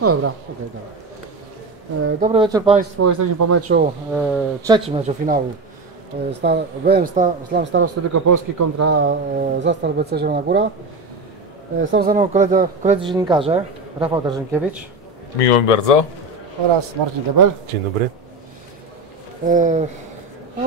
No dobra, okej, dobra. E, Dobry wieczór Państwu, jesteśmy po meczu, e, trzecim meczu finału. E, sta, byłem sta, Slam Starosty Wielkopolski kontra e, Zastal BC Zielona Góra. E, są ze mną koledzy, koledzy dziennikarze, Rafał Darzenkiewicz Miło mi bardzo. oraz Marcin Gebel. Dzień dobry. E,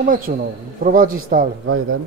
o meczu, no, prowadzi Stal 2-1.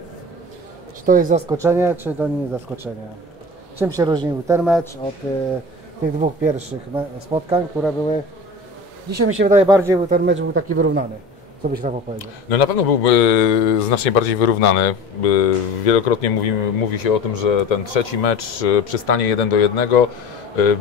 Czy to jest zaskoczenie, czy to nie jest zaskoczenie? Czym się różnił ten mecz od e, tych dwóch pierwszych spotkań, które były... Dzisiaj mi się wydaje bardziej, że ten mecz był taki wyrównany. Co byś Rafał powiedział? No na pewno byłby znacznie bardziej wyrównany. Y, Wielokrotnie mówi, mówi się o tym, że ten trzeci mecz y, przy stanie 1 do 1 y,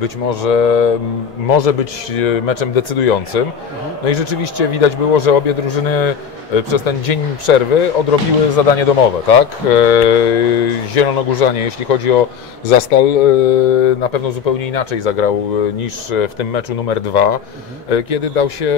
być może może być y, meczem decydującym. No i rzeczywiście widać było, że obie drużyny y, przez ten dzień przerwy odrobiły zadanie domowe, tak? Y, Zielonogórzanie, jeśli chodzi o Zastal, y, na pewno zupełnie inaczej zagrał y, niż w tym meczu numer dwa, y, kiedy dał się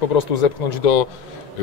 po prostu zepchnąć do y,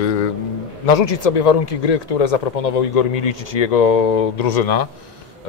narzucić sobie warunki gry, które zaproponował Igor Milicic i jego drużyna.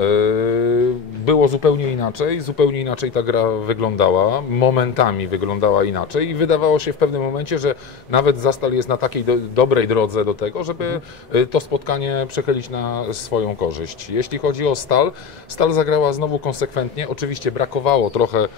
Y, Było zupełnie inaczej, zupełnie inaczej ta gra wyglądała, momentami wyglądała inaczej i wydawało się w pewnym momencie, że nawet Zastal jest na takiej do, dobrej drodze do tego, żeby y, to spotkanie przechylić na swoją korzyść. Jeśli chodzi o Stal, Stal zagrała znowu konsekwentnie, oczywiście brakowało trochę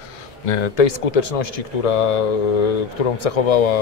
e, tej skuteczności, która, którą cechowała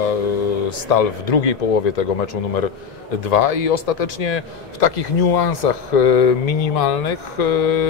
Stal w drugiej połowie tego meczu numer dwa i ostatecznie w takich niuansach e, minimalnych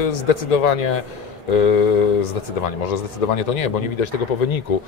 e, zdecydowanie e, Zdecydowanie, może zdecydowanie to nie, bo nie widać tego po wyniku.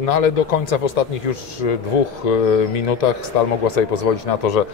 No ale do końca w ostatnich już dwóch minutach Stal mogła sobie pozwolić na to, że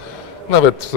nawet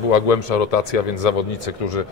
była głębsza rotacja, więc zawodnicy, którzy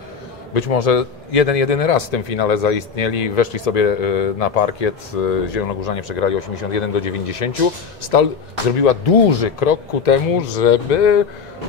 być może jeden, jedyny raz w tym finale zaistnieli, weszli sobie e, na parkiet, e, Zielonogórzanie przegrali 81 do 90. Stal zrobiła duży krok ku temu, żeby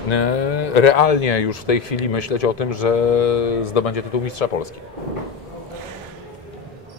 e, realnie już w tej chwili myśleć o tym, że zdobędzie tytuł mistrza Polski.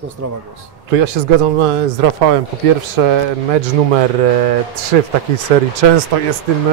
To zdrowa głos. Tu ja się zgadzam z Rafałem. Po pierwsze, mecz numer 3 w takiej serii często jest tym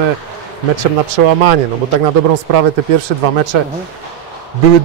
meczem na przełamanie, no bo tak na dobrą sprawę te pierwsze dwa mecze były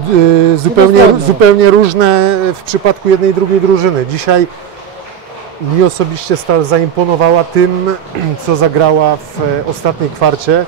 e, zupełnie, zupełnie różne w przypadku jednej i drugiej drużyny. Dzisiaj mi osobiście Stal zaimponowała tym, co zagrała w e, ostatniej kwarcie,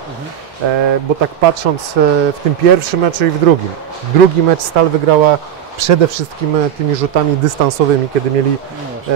e, bo tak patrząc w tym pierwszym meczu i w drugim. Drugi mecz Stal wygrała przede wszystkim tymi rzutami dystansowymi, kiedy mieli e,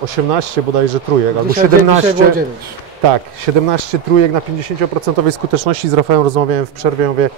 18 bodajże trójek, albo Dzisiaj- 17. Dzisiaj było 9. Tak, 17 trójek na 50% skuteczności. Z Rafałem rozmawiałem w przerwie, mówię,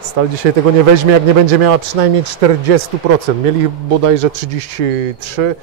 Stal dzisiaj tego nie weźmie, jak nie będzie miała przynajmniej 40%. Mieli bodajże 33,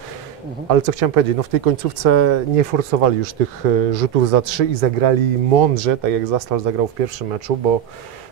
ale co chciałem powiedzieć, no w tej końcówce nie forsowali już tych e, rzutów za 3 i zagrali mądrze, tak jak Zastal zagrał w pierwszym meczu, bo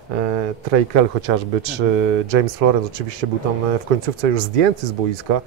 e, Trey Kell chociażby, czy James Florence oczywiście był tam e, w końcówce już zdjęty z boiska,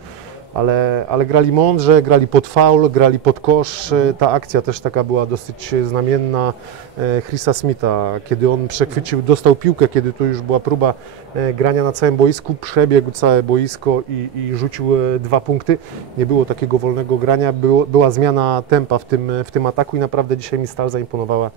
ale, ale grali mądrze, grali pod faul, grali pod kosz. E, Ta akcja też taka była dosyć znamienna e, Chrisa Smitha, kiedy on przechwycił, dostał piłkę, kiedy tu już była próba e, grania na całym boisku, przebiegł całe boisko i, i rzucił dwa punkty. Nie było takiego wolnego grania, było, była zmiana tempa w tym, w tym ataku i naprawdę dzisiaj mi Stal zaimponowała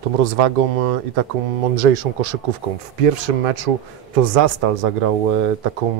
tą rozwagą i taką mądrzejszą koszykówką. W pierwszym meczu to Zastal zagrał taką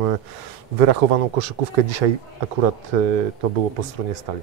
wyrachowaną koszykówkę, dzisiaj akurat e, to było po stronie Stali.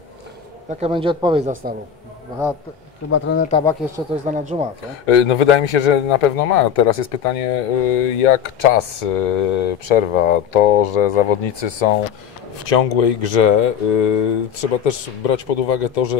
Jaka będzie odpowiedź za Stalu? Chyba trener Tabak jeszcze coś nadrzu ma, co? No wydaje mi się, że na pewno ma. Teraz jest pytanie, y, jak czas y, przerwa, to, że zawodnicy są w ciągłej grze. Trzeba też brać pod uwagę to, że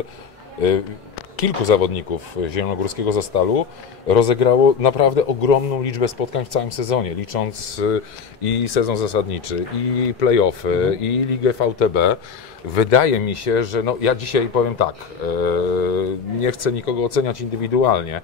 kilku zawodników Zielonogórskiego Zastalu rozegrało naprawdę ogromną liczbę spotkań w całym sezonie, licząc y, i sezon zasadniczy, i playoffy, i ligę VTB. Wydaje mi się, że no, ja dzisiaj powiem tak, e, nie chcę nikogo oceniać indywidualnie,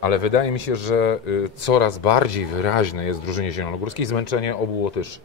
ale wydaje mi się, że y, coraz bardziej wyraźne jest w drużynie zielonogórskiej zmęczenie obu Łotyszy.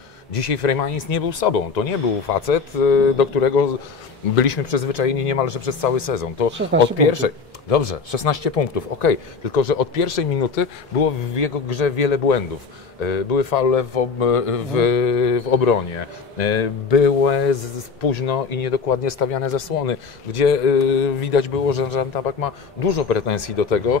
Dzisiaj Freymanis nie był sobą. To nie był facet, y, do którego byliśmy przyzwyczajeni niemalże przez cały sezon. To 16 od pierwszej. Dobrze, 16 punktów, okej. Tylko, że od pierwszej minuty było w jego grze wiele błędów. Y, Były faule w, ob, w, w obronie, y, były z, późno i niedokładnie stawiane zasłony, gdzie y, widać było, że Żan Tabak ma dużo pretensji do tego,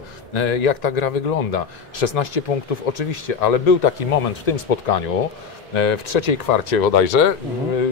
y, jak ta gra wygląda. 16 punktów oczywiście, ale był taki moment w tym spotkaniu, w trzeciej kwarcie bodajże,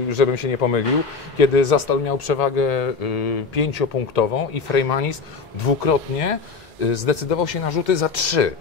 y, żebym się nie pomylił, kiedy Zastal miał przewagę y, pięciopunktową i Freymanis dwukrotnie y, zdecydował się na rzuty za trzy.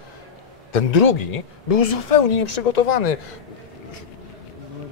Ten drugi był zupełnie nieprzygotowany.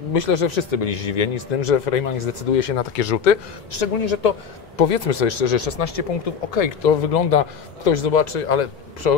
Myślę, że wszyscy byli zdziwieni z tym, że Freymanis zdecyduje się na takie rzuty. Szczególnie, że to powiedzmy sobie szczerze, 16 punktów, okej, to wygląda, ktoś zobaczy, ale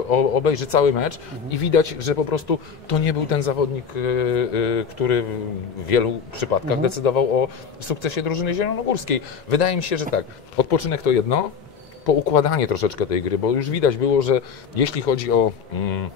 obejrzy cały mecz i widać, że po prostu to nie był ten zawodnik, y, y, który w wielu przypadkach decydował o sukcesie drużyny zielonogórskiej. Wydaje mi się, że tak, odpoczynek to jedno, poukładanie troszeczkę tej gry, bo już widać było, że jeśli chodzi o mm,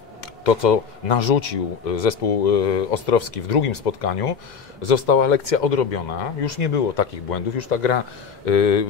to, co narzucił y, zespół y, Ostrowski w drugim spotkaniu, została lekcja odrobiona. Już nie było takich błędów, już ta gra y,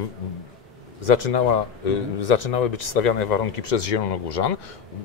zaczynała, zaczynały być stawiane warunki przez Zielonogórzan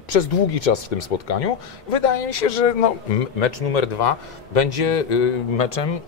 przez długi czas w tym spotkaniu. Wydaje mi się, że no, mecz numer dwa będzie meczem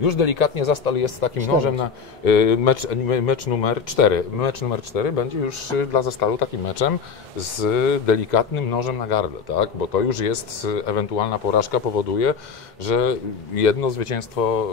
już delikatnie Zastal jest takim Cztery. nożem na y, mecz, y, mecz numer 4. Mecz numer 4 będzie już y, dla Zastalu takim meczem z delikatnym nożem na gardle, tak? Bo to już jest ewentualna porażka powoduje, że jedno zwycięstwo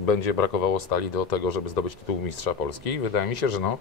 będzie brakowało Stali do tego, żeby zdobyć tytuł mistrza Polski. Wydaje mi się, że no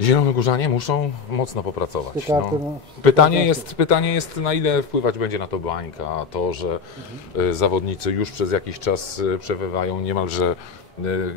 Zielonogórzanie muszą mocno popracować. No. no, Pytanie jest, pytanie jest, na ile wpływać będzie na to bańka, to, że y, zawodnicy już przez jakiś czas y, przebywają niemalże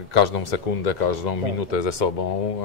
każdą sekundę, każdą minutę ze sobą.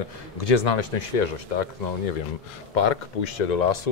y, Gdzie znaleźć tę świeżość, tak? No nie wiem, park, pójście do lasu,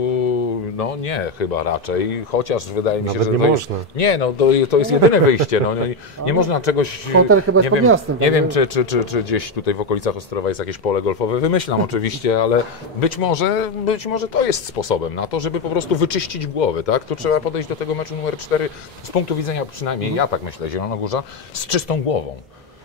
no nie, chyba raczej, chociaż wydaje mi się, Nawet że nie można. Jest, nie, no to, to jest jedyne wyjście, no nie, nie można czegoś... Hotel chyba nie jest wiem, miastem, Nie wiem, także- czy, czy, czy, czy gdzieś tutaj w okolicach Ostrowa jest jakieś pole golfowe. Wymyślam oczywiście, ale być może, być może to jest sposobem na to, żeby po prostu wyczyścić głowy, tak? Tu trzeba podejść do tego meczu numer 4 z punktu widzenia, przynajmniej ja tak myślę, Zielonogórza, z czystą głową.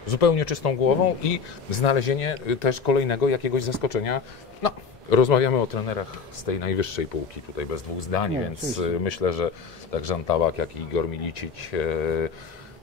Zupełnie czystą głową i znalezienie y, też kolejnego jakiegoś zaskoczenia. No, rozmawiamy o trenerach z tej najwyższej półki tutaj bez dwóch zdań, Nie, więc oczywiście. y, myślę, że tak Żan Tałak, jak i Igor Milicic e,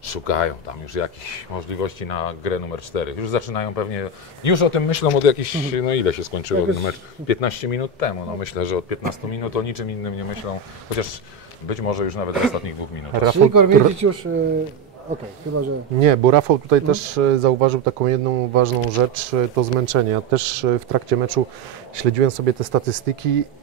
szukają tam już jakichś możliwości na grę numer 4. Już zaczynają pewnie, już o tym myślą od jakichś, no ile się skończyło ten mecz? 15 minut temu. No myślę, że od 15 minut o niczym innym nie myślą, chociaż być może już nawet w ostatnich dwóch minutach. Rafał, Igor wiedzieć już... y, Okej, chyba, że... Nie, bo Rafał tutaj też e, zauważył taką jedną ważną rzecz, e, to zmęczenie. Ja też e, w trakcie meczu śledziłem sobie te statystyki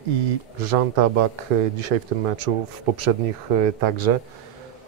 i Jean Tabak dzisiaj w tym meczu, w poprzednich także,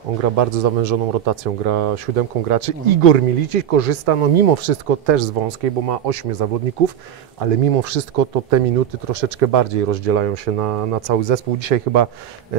on gra bardzo zawężoną rotacją, gra siódemką graczy. Igor Milicic korzysta no mimo wszystko też z wąskiej, bo ma ośmiu zawodników, ale mimo wszystko to te minuty troszeczkę bardziej rozdzielają się na, na cały zespół. Dzisiaj chyba e,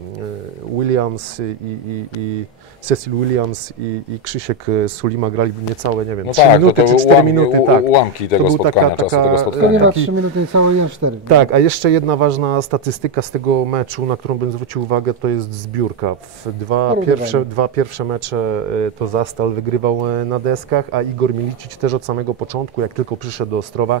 Williams i, i, i Cecil Williams i, i Krzysiek e, Sulima grali niecałe, nie wiem, No 3 tak, minuty to, czy to 4 ułam, minuty, tak. ułamki tego taka- spotkania, czasu taka- tego To nie spotkania. ma taki- 3 minuty, niecałe 1-4. Tak, a jeszcze jedna ważna statystyka z tego meczu, na którą bym zwrócił uwagę, to jest zbiórka. W dwa, pierwsze, dwa pierwsze mecze e, to Zastal wygrywał e, na deskach, a Igor Milicic też od samego początku, jak tylko przyszedł do Ostrowa,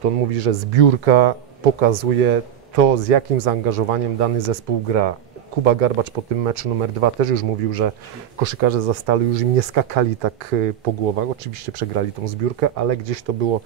to on mówi, że zbiórka pokazuje to, z jakim zaangażowaniem dany zespół gra. Kuba Garbacz po tym meczu numer dwa też już mówił, że koszykarze za Stalu już im nie skakali tak e, po głowach. Oczywiście przegrali tą zbiórkę, ale gdzieś to było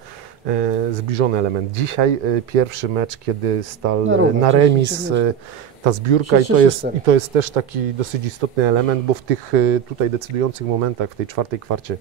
e, zbliżony element. Dzisiaj e, pierwszy mecz, kiedy Stal Na równo, na remis, e, ta zbiórka i to, jest, i to jest też taki dosyć istotny element, bo w tych tutaj decydujących momentach, w tej czwartej kwarcie,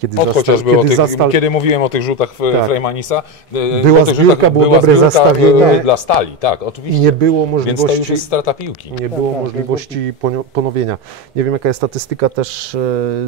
kiedy Od chociażby kiedy tych, Zastal- kiedy mówiłem o tych rzutach w Tak. Freymanisa, e, Była zbiórka, rzutach było była dobre zbiórka, zastawienie. e, dla stali, tak, oczywiście. i nie było Więc to już możliwości jest strata piłki. nie było tak, możliwości ponio- ponowienia. Nie wiem, jaka jest statystyka też e,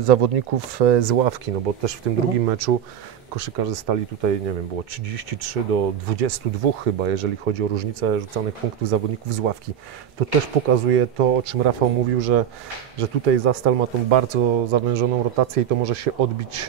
zawodników e, z ławki, no bo też w tym Mhm. drugim meczu koszykarze stali tutaj, nie wiem, było 33 do 22 chyba, jeżeli chodzi o różnicę rzucanych punktów zawodników z ławki. To też pokazuje to, o czym Rafał mówił, że, że tutaj Zastal ma tą bardzo zawężoną rotację i to może się odbić e,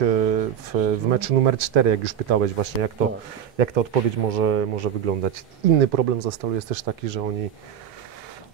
w, w meczu numer 4, jak już pytałeś właśnie, jak to, Tak. jak ta odpowiedź może, może wyglądać. Inny problem Zastalu jest też taki, że oni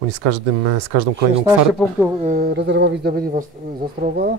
oni z, każdym, z każdą kolejną 16 kwartą. punktów y, rezerwowi zdobyli z Ostrowa,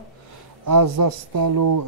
a za Stalu,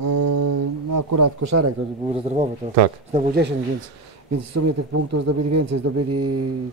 y, no akurat Koszarek, to był rezerwowy, to Tak. zdobył 10, więc, więc w sumie tych punktów zdobyli więcej. Zdobyli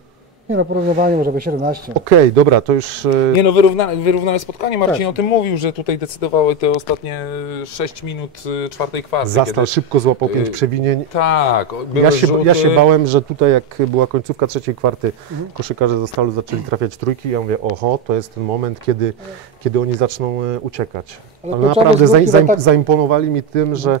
Nie no, porównywanie może być 17. Okej, dobra, to już... e, Nie no, wyrównane, wyrównane spotkanie. Marcin Tak. o tym mówił, że tutaj decydowały te ostatnie 6 minut y, czwartej kwarty. Zastal kiedy- szybko złapał pięć y, przewinień. Tak, Ja się, ja rzuty. się bałem, że tutaj jak była końcówka trzeciej kwarty, Mhm. koszykarze zostali zaczęli trafiać trójki. Ja mówię, oho, to jest ten moment, kiedy, kiedy oni zaczną e, uciekać. Ale Ale, naprawdę zaim, zaim, na tak- zaimponowali mi tym, że,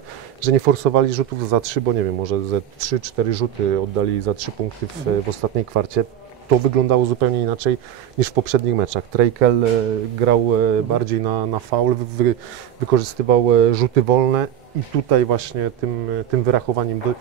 że nie forsowali rzutów za trzy, bo nie wiem, może ze trzy, cztery rzuty oddali za trzy punkty w, Mhm. w ostatniej kwarcie. To wyglądało zupełnie inaczej niż w poprzednich meczach. Trejkel e, grał Mhm. e, bardziej na, na faul, wy, wykorzystywał rzuty wolne i tutaj właśnie tym, tym wyrachowaniem do,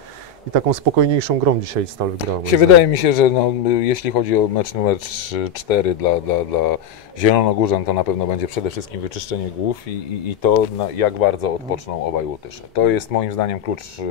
i taką spokojniejszą grą dzisiaj Stal wygrała. Się wydaje mi się, że no, jeśli chodzi o mecz numer 4 dla, dla, dla Zielonogórzan, to na pewno będzie przede wszystkim wyczyszczenie głów i, i, i to, na, jak bardzo odpoczną obaj Łotysze. To jest moim zdaniem klucz y,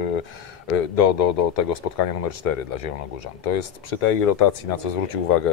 y, do, do, do tego spotkania numer 4 dla Zielonogórzan. To jest przy tej rotacji, na co zwrócił uwagę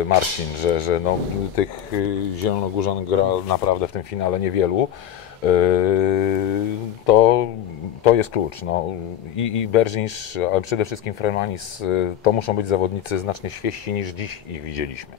y, Marcin, że, że no, tych Zielonogórzan gra naprawdę w tym finale niewielu. Yy, to, to jest klucz. No. I, I Berżnisz, ale przede wszystkim Fremanis, yy, to muszą być zawodnicy znacznie świeżsi niż dziś ich widzieliśmy.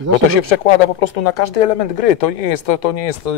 Bo to się przekłada po prostu na każdy element gry. To nie jest, to, to nie jest.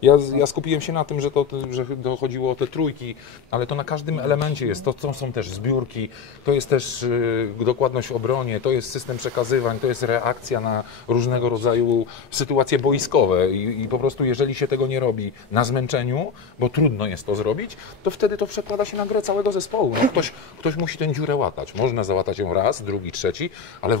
Ja, ja skupiłem się na tym, że to, że to chodziło o te trójki, ale to na każdym elemencie jest. To, to są też zbiórki, to jest też y, dokładność w obronie, to jest system przekazywań, to jest reakcja na różnego rodzaju sytuacje boiskowe. I, I po prostu, jeżeli się tego nie robi na zmęczeniu, bo trudno jest to zrobić, to wtedy to przekłada się na grę całego zespołu. No, ktoś, ktoś musi tę dziurę łatać. Można załatać ją raz, drugi, trzeci, ale w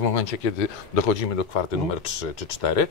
momencie, kiedy dochodzimy do kwarty numer 3 czy 4,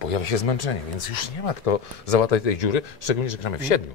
pojawia się zmęczenie, więc już nie ma kto załatać tej dziury, szczególnie, że gramy w siedmiu.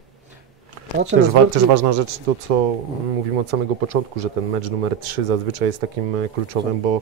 Znaczy, Też, wa- też ważna rzecz to, co mówimy od samego początku, że ten mecz numer 3 zazwyczaj jest takim e, kluczowym, bo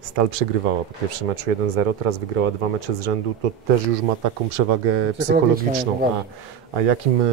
Stal przegrywała po pierwszym meczu 1-0, teraz wygrała dwa mecze z rzędu, to też już ma taką przewagę Psychologiczną. A, a jakim e,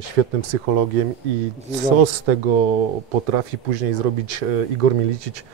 świetnym psychologiem i co z tego potrafi później zrobić e, Igor Milicic,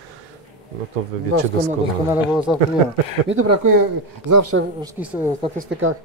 no to wy wiecie Doskonale, doskonale. doskonale było zapomniane. Mi tu brakuje zawsze w wszystkich e, statystykach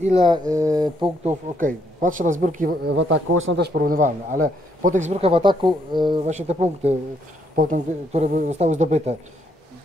ile e, punktów, okej, patrzę na zbiórki w, w ataku, są też porównywalne, ale po tych zbiórkach w ataku e, właśnie te punkty, potem, które zostały zdobyte.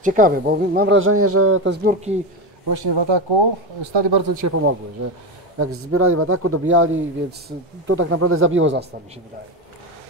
Ciekawe, bo mam wrażenie, że te zbiórki właśnie w ataku stali bardzo dzisiaj pomogły, że jak zbierali w ataku, dobijali, więc to tak naprawdę zabiło zastaw, mi się wydaje.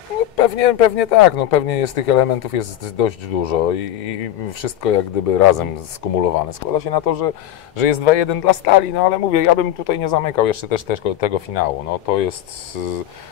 No, pewnie, pewnie tak, no, pewnie jest tych elementów jest dość dużo i, i wszystko jak gdyby razem skumulowane. Składa się na to, że, że jest 2-1 dla Stali, no ale mówię, ja bym tutaj nie zamykał jeszcze też tego, tego finału. No, to jest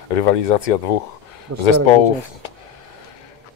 y, rywalizacja dwóch zespołów,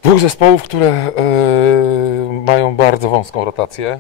dwóch zespołów, które y, mają bardzo wąską rotację,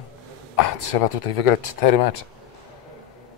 a trzeba tutaj wygrać cztery mecze.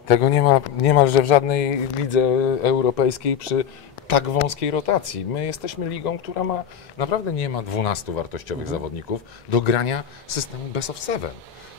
Tego nie ma niemalże w żadnej lidze europejskiej przy tak wąskiej rotacji. My jesteśmy ligą, która ma naprawdę nie ma 12 wartościowych zawodników do grania systemu best of seven.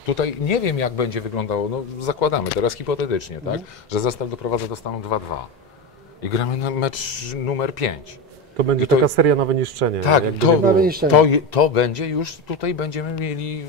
Tutaj nie wiem, jak będzie wyglądało, no zakładamy teraz hipotetycznie, tak, że zestaw doprowadza do stanu 2-2 i gramy na mecz numer 5. To będzie to- taka seria na wyniszczenie. Tak, to, to, to będzie już, tutaj będziemy mieli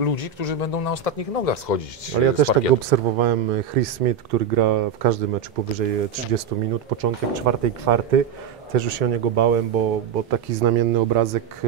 y, ludzi, którzy będą na ostatnich nogach schodzić Ale ja też tak parkietu. obserwowałem e, Chris Smith, który gra w każdym meczu powyżej e, 30 minut, początek czwartej kwarty. Też już się o niego bałem, bo, bo taki znamienny obrazek,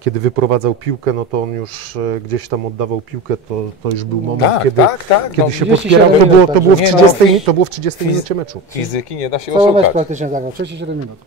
kiedy wyprowadzał piłkę, no to on już gdzieś tam oddawał piłkę, to, to już był moment, Tak, kiedy, tak, tak. kiedy no, się 37 podpierał, to było, to było, w nie, no, 30, fiz- to było w 30 fiz- minucie meczu. Fizyki nie da się oszukać. praktycznie zagrał, 37 minut.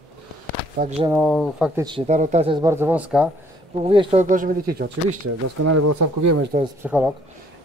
Także no faktycznie, ta rotacja jest bardzo wąska. Bo Mówiłeś to o Milicicie, oczywiście, doskonale w Wrocławku wiemy, że to jest psycholog.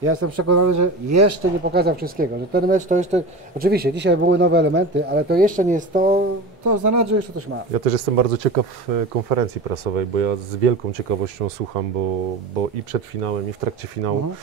Ja jestem przekonany, że jeszcze nie pokazał wszystkiego, że ten mecz to jeszcze, oczywiście dzisiaj były nowe elementy, ale to jeszcze nie jest to, to że jeszcze coś ma. Ja też jestem bardzo ciekaw e, konferencji prasowej, bo ja z wielką ciekawością słucham, bo, bo i przed finałem, i w trakcie finału. Mhm.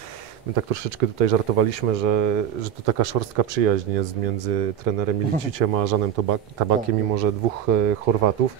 My tak troszeczkę tutaj żartowaliśmy, że, że to taka szorstka przyjaźń jest między trenerem Miliciciem a Żanem Tobak- Tabakiem, mimo że dwóch e, Chorwatów.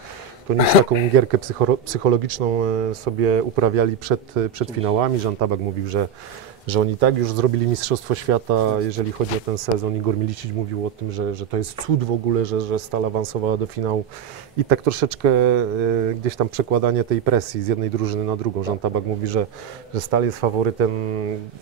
To niż taką gierkę psycho- psychologiczną e, sobie uprawiali przed, e, przed finałami. Żan Tabak mówił, że, że oni tak już zrobili Mistrzostwo Świata, jeżeli chodzi o ten sezon. Igor Milicic mówił o tym, że, że to jest cud w ogóle, że, że Stal awansowała do finału. I tak troszeczkę e, gdzieś tam przekładanie tej presji z jednej drużyny na drugą. Żan Tabak mówi, że, że Stal jest faworytem.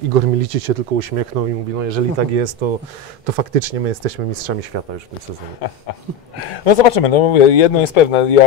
Igor Milicic się tylko uśmiechnął i mówi, no jeżeli tak jest, to, to faktycznie my jesteśmy mistrzami świata już w tym sezonie. No zobaczymy, no mówię, jedno jest pewne, ja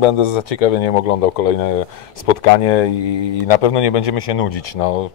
będę z zaciekawieniem oglądał kolejne spotkanie i, i na pewno nie będziemy się nudzić, no.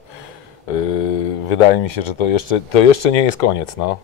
Yy, wydaje mi się, że to jeszcze, to jeszcze nie jest koniec, no.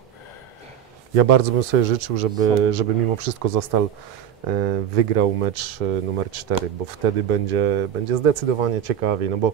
Ja bardzo bym sobie życzył, żeby, żeby mimo wszystko Zastal e, wygrał mecz e, numer 4, bo wtedy będzie, będzie zdecydowanie ciekawiej, no bo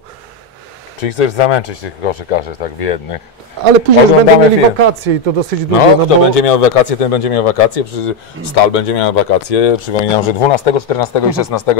Czyli chcesz zamęczyć tych koszykarzy tak biednych. Ale później już będą mieli film. wakacje i to dosyć długie, No, no, kto bo będzie miał wakacje, ten będzie miał wakacje. Stal będzie miał wakacje. Przypominam, że 12, 14 i 16,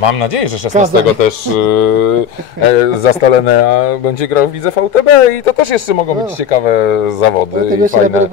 mam nadzieję, że 16 Zgadzam. też yy, e, Zastal Enea będzie grał w lidze VTB i to też jeszcze mogą być No. ciekawe zawody O tym i jeszcze fajne,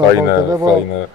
fajne, VTB, bo- fajne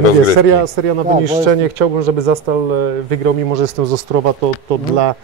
Mówię, seria, seria na Tak, wyniszczenie. jest- Chciałbym, żeby Zastal e, wygrał, mimo że jestem z Ostrowa, to, to dla,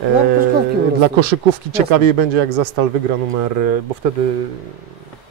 No, koszykówki po e, prostu. dla koszykówki Jasne. ciekawiej będzie, jak Zastal wygra numer, e, bo wtedy...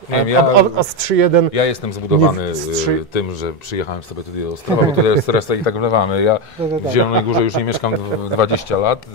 Nie wiem, a, ja- a, a z 3-1 Ja jestem zbudowany Nie, z trzy- y, tym, że przyjechałem sobie tutaj do Ostrowa, bo tutaj teraz i tak wlewamy. Ja Tak, tak, w tak. Zielonej Górze już nie mieszkam dw- 20 lat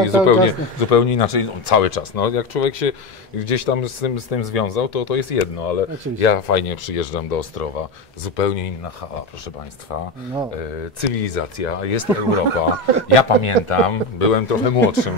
y, i zupełnie, zupełnie inaczej, no, cały czas. No, jak człowiek się gdzieś tam z tym, z tym związał, to, to jest jedno, ale Oczywiście. ja fajnie przyjeżdżam do Ostrowa. Zupełnie inna hala, proszę Państwa. No. E, Cywilizacja, jest Europa. Ja pamiętam, byłem trochę młodszym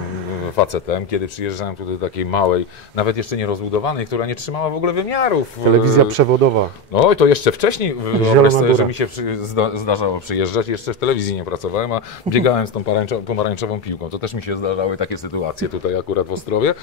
facetem, kiedy przyjeżdżałem tutaj do takiej małej, nawet jeszcze nie rozbudowanej, która nie trzymała w ogóle wymiarów. telewizja E, przewodowa. no i to jeszcze wcześniej, wyobraź Zielona sobie, że mi się przy, zda, zdarzało przyjeżdżać, jeszcze w telewizji nie pracowałem, a biegałem z tą pomarańczo, pomarańczową piłką. To też mi się zdarzały takie sytuacje tutaj akurat w Ostrowie.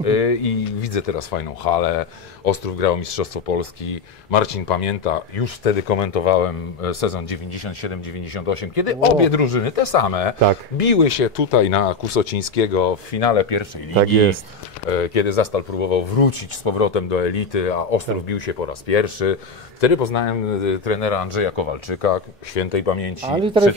Yy, I widzę teraz fajną halę. Ostrów grał Mistrzostwo Polski. Marcin pamięta, już wtedy komentowałem e, sezon 97-98, kiedy obie drużyny, te same, Tak. biły się tutaj na Kusocińskiego w finale pierwszej ligi. Tak jest. E, kiedy Zastal próbował wrócić z powrotem do elity, a Ostrów bił się po raz pierwszy. Wtedy poznałem e, trenera Andrzeja Kowalczyka, świętej pamięci. A literę Przy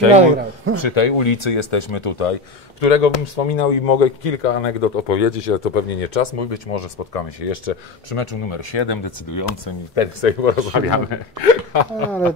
tej, przy tej ulicy jesteśmy tutaj, którego bym wspominał i mogę kilka anegdot opowiedzieć, ale to pewnie nie czas. Mój być może spotkamy się jeszcze przy meczu numer 7 decydującym i wtedy sobie porozmawiamy. Ale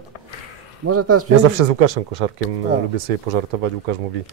może teraz Ja zawsze z Łukaszem Koszarkiem e, Tak. lubię sobie pożartować. Łukasz mówi,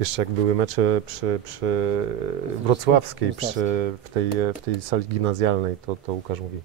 jeszcze jak były mecze przy, przy Wrocławskiej, przy, w, tej, w tej sali gimnazjalnej, to, to Łukasz mówi,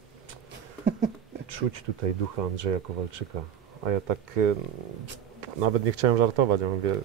czuć tutaj ducha Andrzeja Kowalczyka. A ja tak e, nawet nie chciałem żartować. Ja mówię,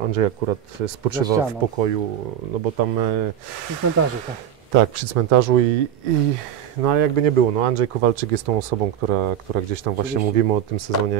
Andrzej akurat spoczywa w pokoju, no bo tam... E, w komentarzu. Tak. tak, przy cmentarzu i, i no ale jakby nie było, no Andrzej Kowalczyk jest tą osobą, która, która gdzieś tam właśnie Oczywiście. mówimy o tym sezonie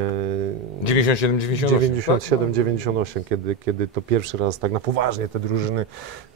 97-98. 97-98, kiedy, kiedy to pierwszy raz tak na poważnie te drużyny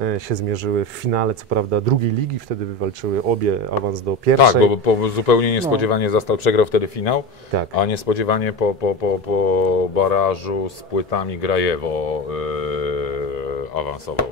e, się zmierzyły w finale, co prawda drugiej ligi, wtedy wywalczyły obie awans do pierwszej. Tak, bo, bo zupełnie niespodziewanie Zastal przegrał wtedy finał, Tak. a niespodziewanie po, po, po, po barażu z płytami Grajewo yy, awansował,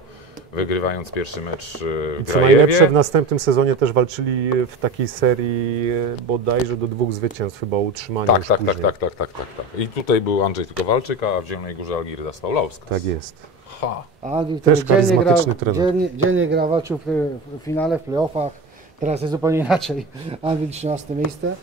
wygrywając pierwszy mecz yy, w I co najlepsze, w następnym sezonie też walczyli w takiej serii e, bodajże do dwóch zwycięstw chyba o utrzymanie Tak, już tak, tak, tak, tak, tak, tak, tak. I tutaj był Andrzej Kowalczyk, a w Zielonej Górze Algirda Staulauskas. Tak jest. Ha. A Andrzej, Też charyzmatyczny trener. dziennie, dziennie grał, walczył w, w finale, w playoffach. Teraz jest zupełnie inaczej. Anwil 13 miejsce.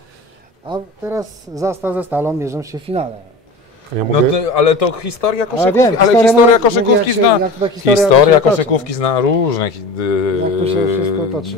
A teraz Zastal ze Stalą mierzą się w finale. Ja No mogę, to, ale to historia Ale koszykówki, wiem, ale historia historia koszykówki zna, historia historia toczy, koszykówki no. zna różne yy, Jak to się wszystko toczy.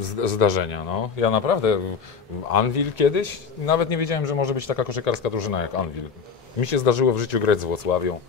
z- zdarzenia. No. Ja naprawdę, Anvil kiedyś, nawet nie wiedziałem, że może być taka koszykarska drużyna jak Anvil. Mi się zdarzyło w życiu grać z Włocławią.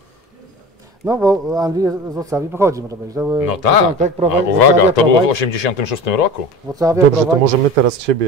No bo Anwil z Wrocławii pochodzi, może być. To No tak, początek, a uwaga, Wrocławia to było w prowadzi- 86 roku. Wrocławia dobrze, to może my teraz Ciebie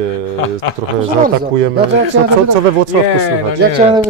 e, trochę Proszę bardzo. zaatakujemy. Znaczy, ja Co, co, co we Włocławku Nie, słychać? no Ja chciałem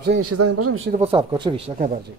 przenieść się zdanie, możemy przyjść do Wrocławka, oczywiście, jak najbardziej.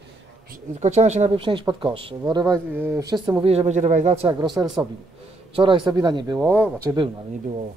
Tylko chciałem się najpierw przenieść pod kosz, bo y, wszyscy mówili, że będzie rywalizacja Grosser-Sobin. Wczoraj Sobina nie było, znaczy był, no, ale nie było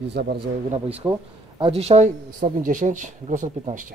nic za bardzo na boisku, a dzisiaj Sobin 10, Grosser 15.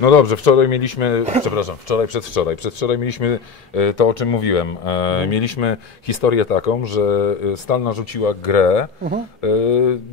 No dobrze, wczoraj mieliśmy, przepraszam, wczoraj, przedwczoraj, przedwczoraj mieliśmy e, to, o czym mówiłem. E. Mieliśmy historię taką, że e, Stal narzuciła grę.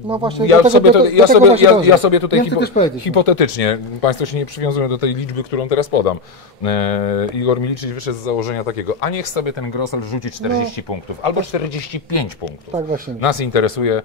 No właśnie, ja dlatego- sobie, to, ja sobie, ja, ja sobie tutaj też powiedzieć. hipotetycznie, Państwo się nie przywiązują do tej liczby, którą teraz podam. E, Igor Miliczyć wyszedł z założenia takiego, a niech sobie ten Grosel rzuci 40 punktów, albo 45 punktów. Tak właśnie. Nas interesuje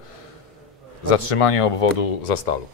zatrzymanie obwodu za stalu.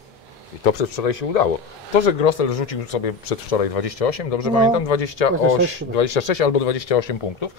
I to przedwczoraj się udało. To, że Grossel rzucił sobie przedwczoraj 28, dobrze No, pamiętam, 26 28, chyba. 26 albo 28 punktów,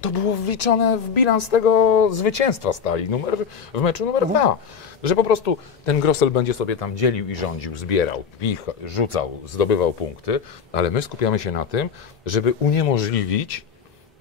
to było wliczone w bilans tego zwycięstwa stali numer, w meczu numer Mhm. dwa. Że po prostu ten Grossel będzie sobie tam dzielił i rządził, zbierał, pich, rzucał, zdobywał punkty, ale my skupiamy się na tym, żeby uniemożliwić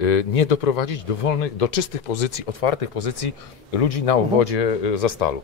y, nie doprowadzić do wolnych, do czystych pozycji, otwartych pozycji ludzi na obwodzie y, za stalu.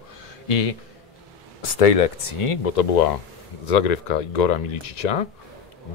I z tej lekcji, bo to była zagrywka Igora Milicicia,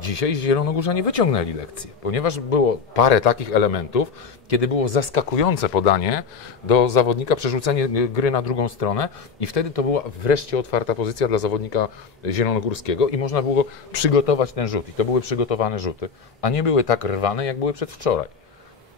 dzisiaj Zielonogórzanie wyciągnęli lekcję, ponieważ było parę takich elementów, kiedy było zaskakujące podanie do zawodnika, przerzucenie gry na drugą stronę i wtedy to była wreszcie otwarta pozycja dla zawodnika zielonogórskiego i można było przygotować ten rzut. I to były przygotowane rzuty, a nie były tak rwane, jak były przedwczoraj.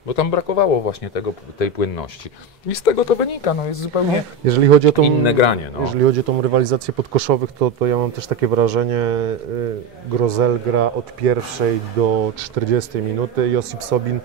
Bo tam brakowało właśnie tego, tej płynności. I z tego to wynika, no jest zupełnie... Jeżeli chodzi o tą, Inne granie, no. Jeżeli chodzi o tą rywalizację podkoszowych, to, to ja mam też takie wrażenie, y, Grozel gra od pierwszej do 40 minuty. Josip Sobin,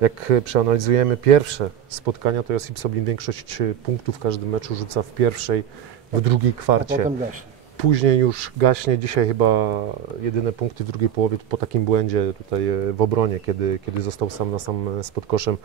jak przeanalizujemy pierwsze spotkania, to Josip Sobin większość y, punktów w każdym meczu rzuca w pierwszej, w drugiej A kwarcie. potem gaśnie. Później już gaśnie. Dzisiaj chyba jedyne punkty w drugiej połowie po takim błędzie tutaj e, w obronie, kiedy, kiedy został sam na sam z podkoszem,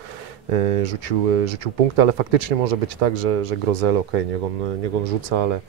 e, rzucił, e, rzucił punkty, ale faktycznie może być tak, że, że Grozel, okej, niech, on, niech on rzuca, ale,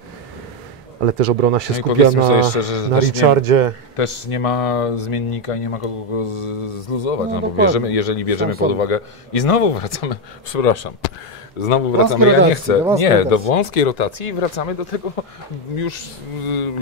ale też obrona się No skupia na, szczerze, że na też nie- Richardzie. Też nie ma zmiennika i nie ma kogo go zluzować, No, no, bo bierzemy, jeżeli bierzemy pod uwagę i znowu wracamy, przepraszam, znowu wracamy, ja nie chcę, do wąskiej nie, do rotacji. wąskiej rotacji i wracamy do tego już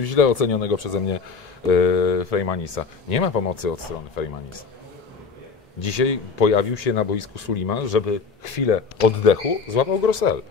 y, źle ocenionego przeze mnie y, Freymanisa. Nie ma pomocy od strony Freymanisa. Dzisiaj pojawił się na boisku Sulima, żeby chwilę oddechu złapał Grossel.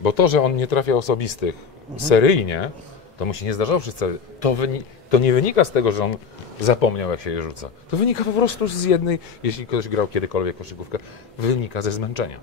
Bo to, że on nie trafia osobistych seryjnie, to mu się nie zdarzało przez cały... To, wyni... to nie wynika z tego, że on zapomniał, jak się je rzuca. To wynika po prostu z jednej, jeśli ktoś grał kiedykolwiek koszykówkę, wynika ze zmęczenia.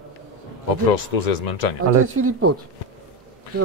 Po prostu ze zmęczenia. A Ale- to jest Filip Put.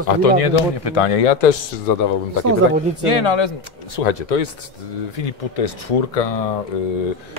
A to nie do mnie pytanie. Ja też zadawałbym takie pytanie. Nie, no ale słuchajcie, to jest y, Filip Put to jest czwórka,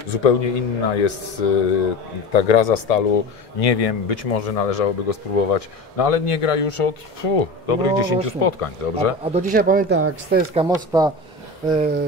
y, zupełnie inna jest y, ta gra za stalu. Nie wiem, być może należałoby go spróbować, no ale nie gra już od fu, dobrych No 10 właśnie. spotkań, dobrze? A, a do dzisiaj pamiętam, jak Steska Moskwa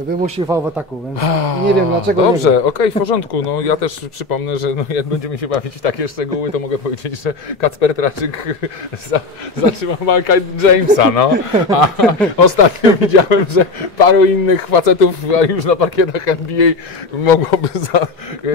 wymusił fał w ataku, więc nie wiem dlaczego Dobrze, okej, w porządku. No ja też przypomnę, że no, jak będziemy się bawić w takie szczegóły, to mogę powiedzieć, że Kacper Traczyk za, zatrzymał Marka Jamesa, no. A ostatnio widziałem, że paru innych facetów a już na parkietach NBA mogłoby za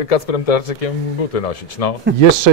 Kacprem Traczykiem buty nosić, no. Jeszcze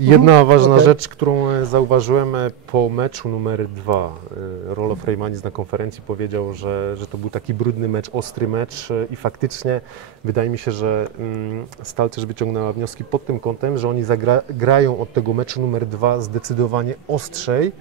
jedna ważna okej. rzecz, którą e, zauważyłem e, po meczu numer dwa. E, Rolo Freymanis na konferencji powiedział, że, że to był taki brudny mecz, ostry mecz i faktycznie wydaje mi się, że mm, Stal też wyciągnęła wnioski pod tym kątem, że oni zagra, grają od tego meczu numer dwa zdecydowanie ostrzej.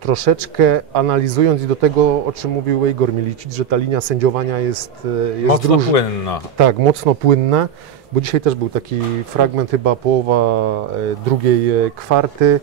Troszeczkę analizując i do tego, o czym mówił Igor Milicic, że ta linia sędziowania jest, jest Mocno płynna. tak, mocno płynne, bo dzisiaj też był taki fragment, chyba połowa e, drugiej e, kwarty,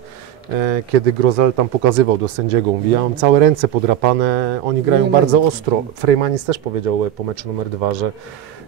e, kiedy Grozel tam pokazywał do sędziego, mówi, ja mam całe ręce podrapane, oni grają bardzo ostro. Freymanis też powiedział po meczu numer dwa, że,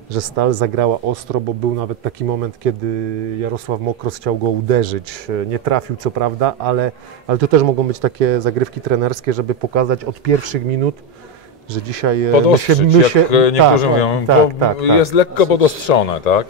że Stal zagrała ostro, bo był nawet taki moment, kiedy Jarosław Mokros chciał go uderzyć. Nie trafił co prawda, ale, ale to też mogą być takie zagrywki trenerskie, żeby pokazać od pierwszych minut, że dzisiaj Podostrzyć, jak e, niektórzy tak, mówią, tak, po, tak, tak. jest lekko podostrzone, tak?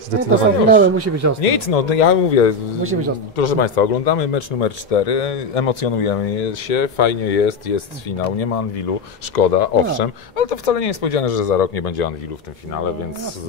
Nie, to Zdecydowanie. musi być ostro. Nic, no ja mówię, Musi być ostro. proszę Państwa, oglądamy mecz numer 4, emocjonujemy się, fajnie jest, jest finał, nie ma Anwilu, szkoda, owszem, ale to wcale nie jest powiedziane, że za rok nie będzie Anwilu w tym finale, więc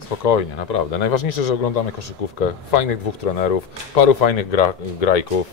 spokojnie, naprawdę. Najważniejsze, że oglądamy koszykówkę, fajnych dwóch trenerów, paru fajnych gra, grajków.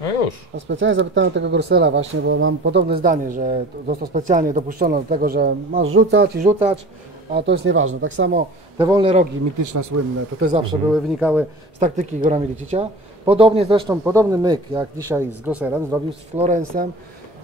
No już. No specjalnie zapytałem tego Gorsela właśnie, bo mam podobne zdanie, że został specjalnie dopuszczony do tego, że masz rzucać i rzucać, a to jest nieważne. Tak samo te wolne rogi mityczne, słynne, to też zawsze były, wynikały z taktyki Igora Milicicia. Podobnie zresztą, podobny myk, jak dzisiaj z Grosselem, zrobił z Florencem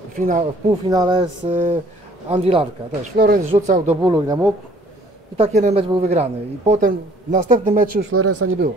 w, fina- w półfinale z Anwilarka też. Florence rzucał do bólu ile mógł i tak jeden mecz był wygrany. I potem w następnym meczu już Florensa nie było.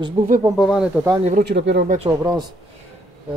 Już był wypompowany totalnie, wrócił dopiero w meczu o brąz. Eee,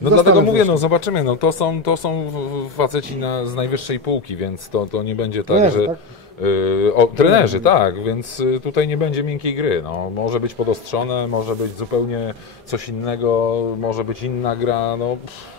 No dlatego mówię, no zobaczymy, no to są, to są faceci na, z najwyższej półki, więc to, to nie będzie tak, Trenerzy, że... tak? y, o, trenerzy, tak, więc y, tutaj nie będzie miękkiej gry. No, może być podostrzone, może być zupełnie coś innego, może być inna gra, no... pff,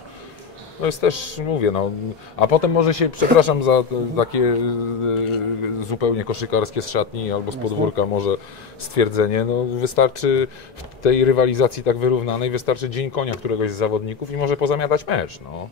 To jest też, mówię, no, a potem może się, przepraszam za takie y, zupełnie koszykarskie z szatni albo z podwórka może stwierdzenie, no wystarczy w tej rywalizacji tak wyrównanej, wystarczy dzień konia któregoś z zawodników i może pozamiatać mecz, no.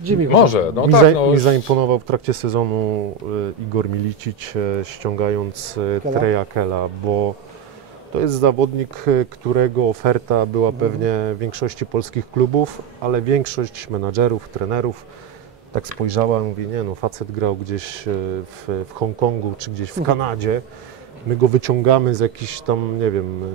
Dziwi. Może, no mi, tak, za, no. mi zaimponował w trakcie sezonu y, Igor Milicic, e, ściągając e, Kela? Treja Kela, bo to jest zawodnik, e, którego oferta była pewnie w większości polskich klubów, ale większość menadżerów, trenerów tak spojrzała i mówi, nie no, facet grał gdzieś e, w, w Hongkongu czy gdzieś w Kanadzie, my go wyciągamy z jakichś tam, nie wiem, e,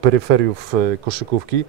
peryferiów koszykówki,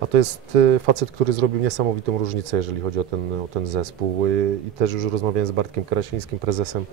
a to jest facet, który zrobił niesamowitą różnicę, jeżeli chodzi o ten, o ten zespół. I też już rozmawiałem z Bartkiem Karasińskim, prezesem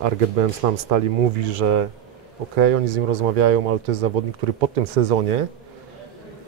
Arget BM Slam Stali, mówi, że okej, oni z nim rozmawiają, ale to jest zawodnik, który po tym sezonie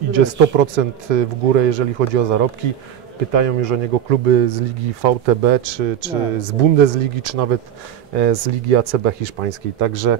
idzie 100% w górę, jeżeli chodzi o zarobki. Pytają już o niego kluby z ligi VTB, czy, czy No. z Bundesligi, czy nawet z ligi ACB hiszpańskiej. Także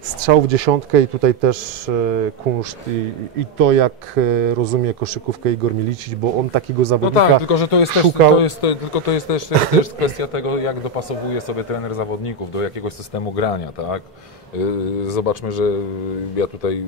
strzał w dziesiątkę i tutaj też e, kunszt i, i to, jak e, rozumie koszykówkę Igor Milicic, bo on takiego No zawodnika tak, tylko że to jest też, szukał. to jest, to, tylko to jest też, też kwestia tego, jak dopasowuje sobie trener zawodników do jakiegoś systemu grania, tak? Zobaczmy, że ja tutaj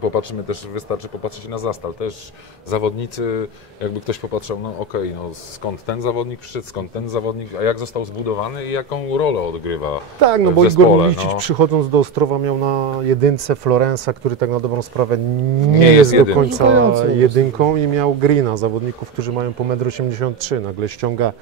popatrzymy też, wystarczy popatrzeć na Zastal. Też zawodnicy, jakby ktoś popatrzał, no okej, no skąd ten zawodnik przyszedł, skąd ten zawodnik, a jak został zbudowany i jaką rolę odgrywa Tak, no w bo zespole, Igor Milicic no. przychodząc do Ostrowa miał na jedynce Florensa, który tak na dobrą sprawę nie, Nie jest jest, do jedynką. końca jedynką i miał Greena, zawodników, którzy mają po 1,83 m. Nagle ściąga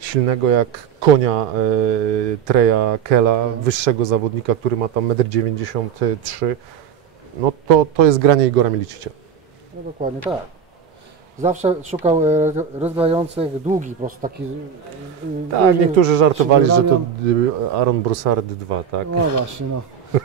silnego jak konia e, Treja Kela, wyższego zawodnika, który ma tam 1,93 m. No to, to jest granie Igora Milicicia. No dokładnie tak. Zawsze szukał e, rozgrających długi, po prostu taki... e, Tak, niektórzy żartowali, że to Aaron Broussard 2, tak? No właśnie, no.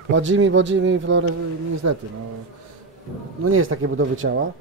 Bo Jimmy, bo Jimmy Flores niestety, no, no nie jest takie budowy ciała.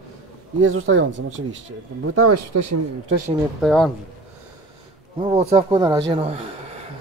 I jest rzucającym oczywiście. Pytałeś wcześniej, wcześniej mnie tutaj o Anglii. No bo o Cawku na razie, no,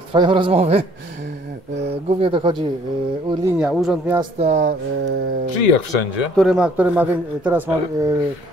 trwają rozmowy. E, Głównie to chodzi e, linia Urząd Miasta, e, Czyli jak wszędzie. który ma, który ma teraz ma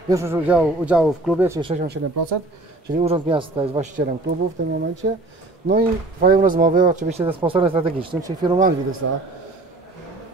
większość udziału, udziału w klubie, czyli 67%, czyli Urząd Miasta jest właścicielem klubu w tym momencie. No i trwają rozmowy oczywiście ze sponsorem strategicznym, czyli firmą DSA,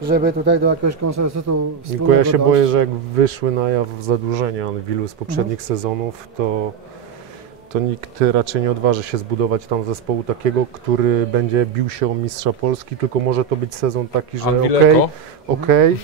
żeby tutaj do jakiegoś konsensusu Tylko ja się dojść. boję, że jak wyszły na jaw zadłużenia Anwilu z poprzednich Mhm. sezonów, to, to nikt raczej nie odważy się zbudować tam zespołu takiego, który będzie bił się o mistrza Polski, tylko może to być sezon taki, że okej, okej,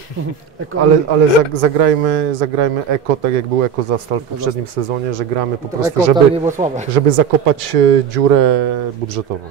Eko- ale, ale zag- zagrajmy, zagrajmy eko, tak jak był eko Zastal w poprzednim sezonie, że gramy po prostu, żeby, żeby zakopać e, dziurę budżetową.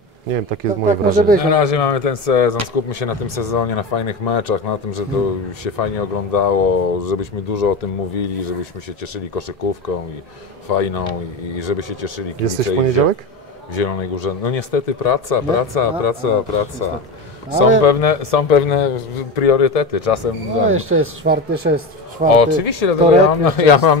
Nie wiem, takie jest Tak, moje tak może wrażenie. być. Na razie mamy ten sezon, skupmy się na tym sezonie, na fajnych meczach, na tym, że to się fajnie oglądało, żebyśmy dużo o tym mówili, żebyśmy się cieszyli koszykówką i fajną i, żeby się cieszyli kibice Jesteś w poniedziałek? W Zielonej Górze. No niestety praca, Nie? praca, A, praca, a, praca. Ale- Są pewne, są pewne priorytety, czasem... No jeszcze jest czwarty, jest czwarty. O, oczywiście, dlatego ja mam, ja mam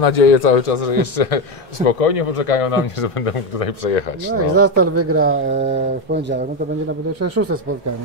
nadzieję cały czas, że jeszcze spokojnie poczekają na mnie, że będę mógł tutaj przejechać. No, No. Zastal wygra e, w poniedziałek, no to będzie na pewno szóste spotkanie.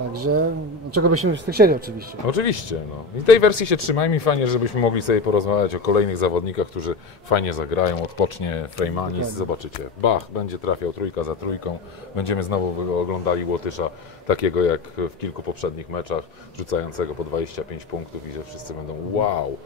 Także, no, czego byśmy z chcieli oczywiście. Oczywiście. No. I tej wersji się trzymajmy i fajnie, żebyśmy mogli sobie porozmawiać o kolejnych zawodnikach, którzy fajnie zagrają, odpocznie Frejmanis, Dokładnie. zobaczycie. Bach, będzie trafiał trójka za trójką. Będziemy znowu oglądali Łotysza, takiego jak w kilku poprzednich meczach, rzucającego po 25 punktów i że wszyscy będą wow.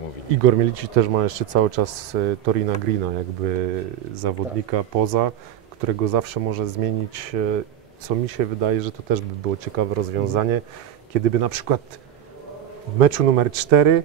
Mówili. Igor Milici też ma jeszcze cały czas e, Torina Greena, jakby zawodnika poza, którego zawsze może zmienić, e, co mi się wydaje, że to też by było ciekawe rozwiązanie, kiedy by na przykład w meczu numer 4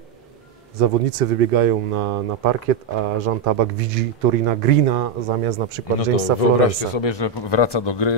zawodnicy wybiegają na, na parkiet, a Jean Tabak widzi Torina Greena zamiast na przykład No to Jamesa wyobraźcie Florensa. sobie, że wraca do gry.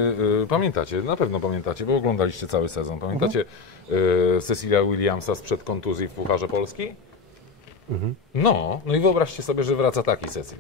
y, Pamiętacie, na pewno pamiętacie, bo oglądaliście cały sezon. Pamiętacie y, Cecilia Williamsa sprzed kontuzji w Pucharze Polski? Mhm. No, no i wyobraźcie sobie, że wraca taki Cecil.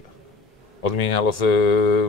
odmienia losy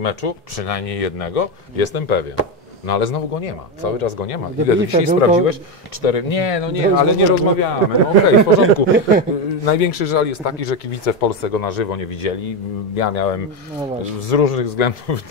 meczu, przynajmniej jednego, jestem pewien. No ale znowu go nie ma, cały czas go nie ma. Ile dzisiaj sprawdziłeś? Cztery. Nie, no nie, ale nie rozmawiamy. No okej, w porządku. Największy żal jest taki, że kibice w Polsce go na żywo nie widzieli. Ja miałem No z różnych względów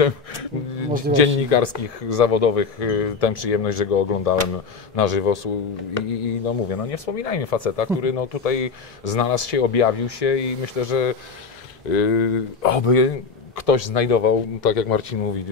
dziennikarskich, zawodowych y, tę przyjemność, że go oglądałem na żywo i, i no mówię, no nie wspominajmy faceta, który no tutaj znalazł się, objawił się i myślę, że y, oby ktoś znajdował, tak jak Marcin mówi,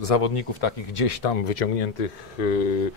y, zawodników takich gdzieś tam wyciągniętych y,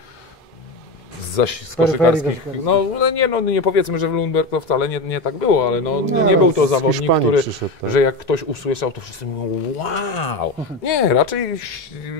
z, z koszykarskich. No, no nie, no nie powiedzmy, że w Lundberg to wcale nie, nie tak było, ale no, nie, Nie, nie był to zawodnik, Hiszpanii który, tak. że jak ktoś usłyszał, to wszyscy mówią wow. Nie, raczej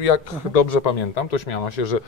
jak dobrze pamiętam, to śmiano się, że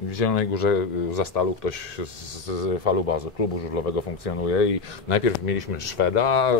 w Zielonej Górze y, w Zastalu ktoś z, z Falubazu, klubu żużlowego funkcjonuje i najpierw mieliśmy Szweda,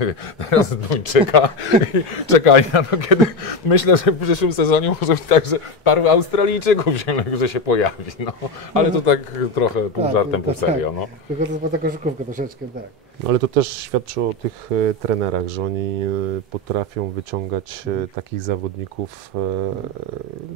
y, teraz Duńczyka i czekali na to, kiedy myślę, że w przyszłym sezonie może być tak, że paru Australijczyków w Zielonej Górze się pojawi, no. Ale to tak trochę pół Tak, żartem, pół tak. serio, no. Tylko to jest poza koszykówkę troszeczkę, tak. No, ale to też świadczy o tych e, trenerach, że oni e, potrafią wyciągać e, takich zawodników,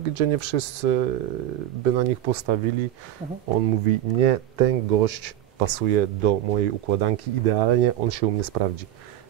gdzie nie wszyscy by na nich postawili. Mhm. On mówi, nie, ten gość pasuje do mojej układanki idealnie, on się u mnie sprawdzi.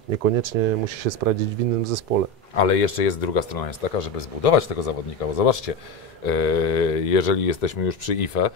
Niekoniecznie musi się sprawdzić w innym zespole. Ale jeszcze jest druga strona, jest taka, żeby zbudować tego zawodnika, bo zobaczcie, e, jeżeli jesteśmy już przy IFE, e,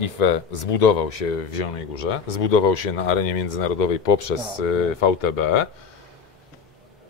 IFE zbudował się w Zielonej Górze, zbudował się na arenie międzynarodowej poprzez e, VTB,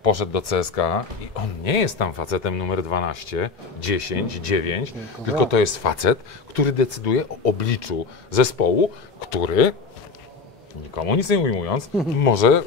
poszedł do CSK i on nie jest tam facetem numer 12, 10, 9, tylko to jest facet, który decyduje o obliczu zespołu, który, nikomu nic nie ujmując, może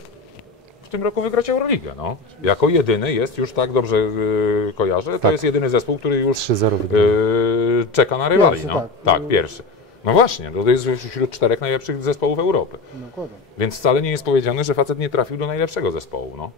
w tym roku wygrać Euroligę. No. Jako jedyny jest, już tak dobrze yy, kojarzę, to Tak. jest jedyny zespół, który już 3-0 wygrał. yy, czeka na rywali. Pierwszy, no. tak. tak, pierwszy. No właśnie, to jest wśród czterech najlepszych zespołów Europy. Dokładnie. Więc wcale nie jest powiedziane, że facet nie trafił do najlepszego zespołu. No.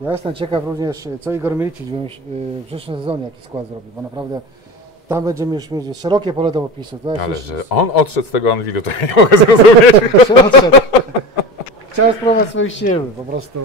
Ja jestem ciekaw również, co Igor Milicic wymyśl- y, w przyszłym sezonie, jaki skład zrobi, bo naprawdę tam będziemy już mieć szerokie pole do opisu. To Ale już- że on odszedł z tego Anwilu, to ja nie mogę zrozumieć. odszedł. Chciał spróbować swoich sił, po prostu.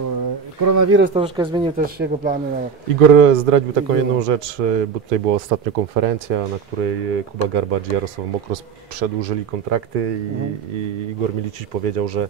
y, Koronawirus troszkę zmienił też jego plany. No. Igor zdradził taką jedną rzecz, e, bo tutaj była ostatnio konferencja, na której e, Kuba Garbacz i Jarosław Mokros przedłużyli kontrakty i, Mhm. i Igor Milicic powiedział, że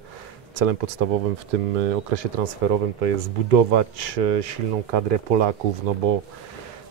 celem podstawowym w tym e, okresie transferowym to jest zbudować e, silną kadrę Polaków, no bo,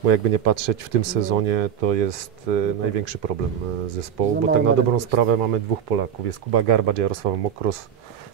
bo jakby nie patrzeć w tym sezonie to jest e, największy problem e, zespołu, Za bo tak na na dobrą sprawę mamy dwóch Polaków, jest Kuba Garbacz, Jarosław Mokros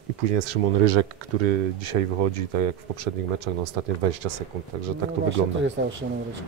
i później jest Szymon Ryżek, który dzisiaj wychodzi, tak jak w poprzednich meczach, na ostatnie 20 sekund, także tak no to właśnie, wygląda. Co jest się ryczki?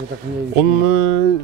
Że tak On y,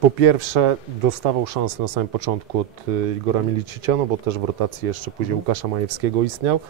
po pierwsze dostawał szansę na samym początku od y, Igora Milicicia, no bo też w rotacji jeszcze później Łukasza Majewskiego istniał.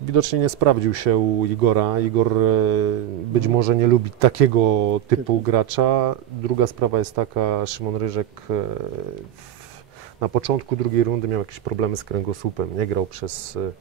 Widocznie nie sprawdził się u Igora. Igor y, być może nie lubi takiego typu gracza. Druga sprawa jest taka, Szymon Ryżek w, na początku drugiej rundy miał jakieś problemy z kręgosłupem. Nie grał przez, y,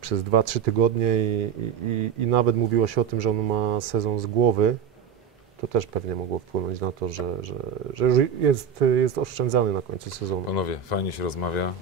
przez 2-3 tygodnie i, i, i nawet mówiło się o tym, że on ma sezon z głowy to też pewnie mogło wpłynąć na to, że, że, że już jest, jest oszczędzany na końcu sezonu. Panowie, fajnie się rozmawia.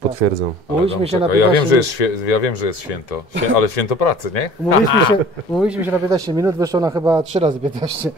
Potwierdzam. ale Mówiliśmy dam się na czekaj. ja, wiem, 15 że jest świe- ja wiem, że jest święto, Świę- ale święto pracy, nie? Umówiliśmy się, umówiliśmy się na 15 minut, wyszło na chyba 3 razy 15.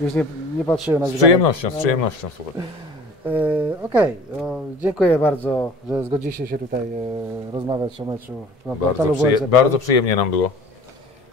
Już nie, nie patrzyłem na Z przyjemnością, z przyjemnością, słuchaj. E, Okej, o, dziękuję bardzo, że zgodziliście się tutaj e, rozmawiać o meczu na Bardzo, portalu przyje- bardzo przyjemnie nam było.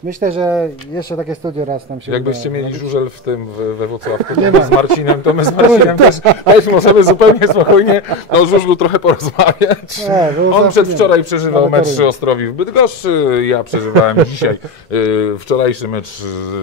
Myślę, że jeszcze takie studio raz nam się Jakbyście uda mieli zrobić. żużel w tym w, we Wrocławku Nie to ma. z Marcinem, to my z Marcinem też, też możemy zupełnie spokojnie o żużlu trochę porozmawiać. Nie, On przedwczoraj nie. przeżywał Nawet mecz. Ostrowi w Bydgoszczy, ja przeżywałem dzisiaj y, wczorajszy mecz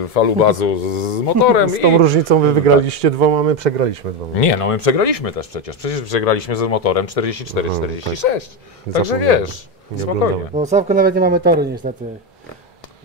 falubazu z, z motorem. Z tą i... różnicą wy wygraliście dwoma, my przegraliśmy dwoma. Nie, no my przegraliśmy też przecież. Przecież przegraliśmy z motorem 44-46. Także Zapomniałem. wiesz, Nie spokojnie. oglądałem. Bo w Sławku nawet nie mamy toru niestety.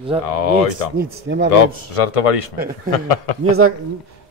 Ża Oj, nic, tam. nic, nie ma Dobrze, więc... żartowaliśmy. nie za...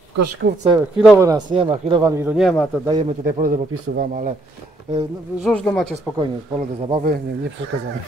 W koszykówce chwilowo nas nie ma, chwilowo Anwilu nie ma, to dajemy tutaj pole do popisu Wam, ale e, no, żużlo macie spokojnie, pole do zabawy, nie, nie przeszkadzamy.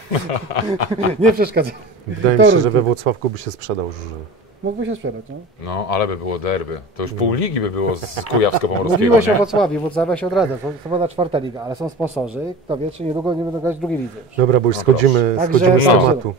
nie przeszkadzamy. Wydaje mi się, że we Włocławku by się sprzedał żużel. Mógłby się sprzedać, nie? No, ale by było derby. To już pół no. ligi by było z Kujawsko-Pomorskiego, Mówiłeś nie? o Wrocławiu, Wrocławia się odradza. To chyba czwarta liga, ale są sponsorzy. Kto wie, czy niedługo nie będą grać drugiej lidze. Dobra, bo już no schodzimy, schodzimy z tematu.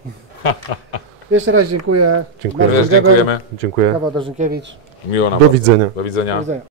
Jeszcze raz dziękuję. Dziękuję. Dziękujemy. Dziękuję. Gaweł Dożynkiewicz. Miło nam. Do widzenia. Do widzenia.